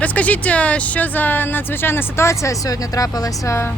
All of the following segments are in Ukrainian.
Розкажіть, е, що за надзвичайна ситуація сьогодні трапилася?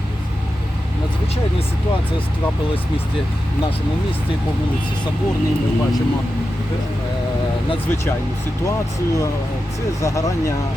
Надзвичайна ситуація трапилась в місті, в нашому місті по вулиці Соборній. Ми бачимо е, надзвичайну ситуацію. Це загорання е,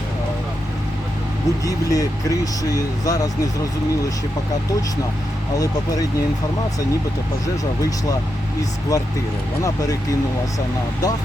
будівлі, криші. Зараз не зрозуміло ще поки точно, але попередня інформація, нібито пожежа вийшла із квартири. Вона перекинулася на дах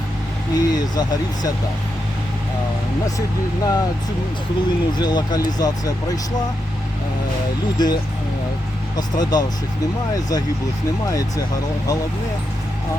і загорівся дах. На сьогодні на цю хвилину вже локалізація пройшла. Е, Люди е, пострадавших немає, загиблих немає, це головне. А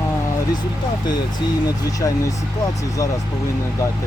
результати цієї надзвичайної ситуації зараз повинна дати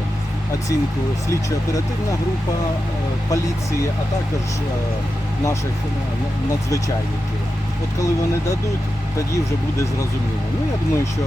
оцінку слідчо-оперативна група е, поліції, а також наших надзвичайників. От коли вони дадуть, тоді вже буде зрозуміло. Ну я думаю, що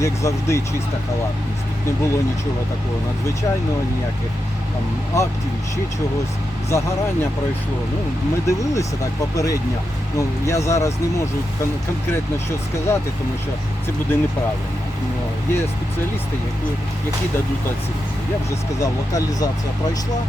як завжди чиста халатність. Не було нічого такого надзвичайного, ніяких там актів, ще чогось. Загорання пройшло. Ну, ми дивилися так попередньо. Ну, я зараз не можу кон- конкретно щось сказати, тому що це буде неправильно. Ну, є спеціалісти, які, які дадуть оцінку. Я вже сказав, локалізація пройшла.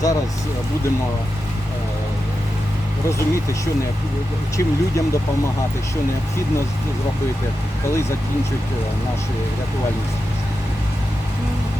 Зараз е, будемо е, розуміти, що необхідно, чим людям допомагати, що необхідно зробити, коли закінчать е, наші рятувальні.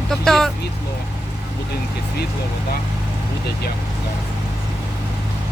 Тобто, Є світло, будинки, світло, вода буде як зараз.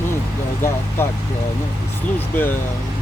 Ну, да, да, так, е, ну, служби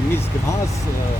міськгаз, е,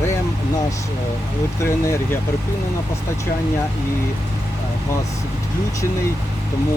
РЕМ, наш е, електроенергія припинена постачання і е, газ відключений, тому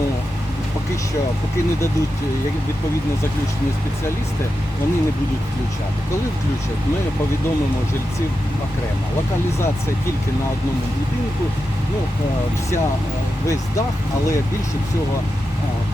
поки що, поки не дадуть е, відповідне заключення спеціалісти, вони не будуть включати. Коли включать, ми повідомимо жильців окремо. Локалізація тільки на одному будинку, ну, е, вся, е, весь дах, але більше всього е,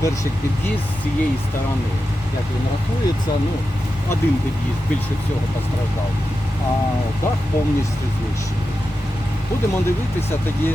перший під'їзд з цієї сторони, як він рахується, ну, один під'їзд більше всього постраждав, а дах повністю знищений. Будемо дивитися тоді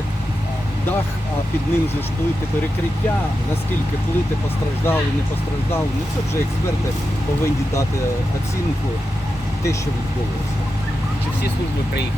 дах, а під ним же ж плити перекриття, наскільки плити постраждали, не постраждали. Ну це вже експерти повинні дати оцінку те, що відбулося. Чи всі служби приїхали?